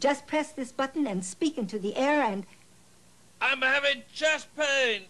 Just press this button and speak into the air and... I'm having chest pain.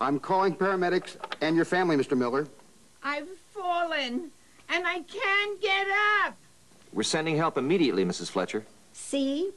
I'm calling paramedics and your family, Mr. Miller. I've fallen, and I can't get up. We're sending help immediately, Mrs. Fletcher. See?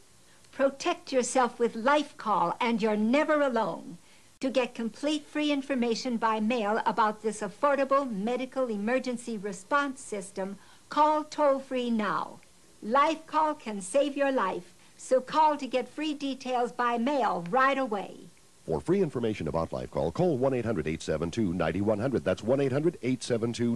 Protect yourself with Life Call, and you're never alone. To get complete free information by mail about this affordable medical emergency response system, call toll-free now. Life Call can save your life, so call to get free details by mail right away. For free information about Life Call, call 1 800 872 9100. That's 1 800 872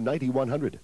9100.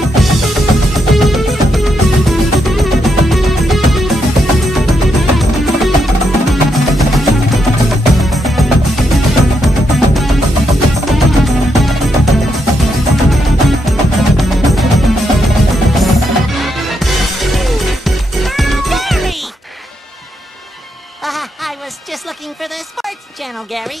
I was just looking for the sports channel, Gary.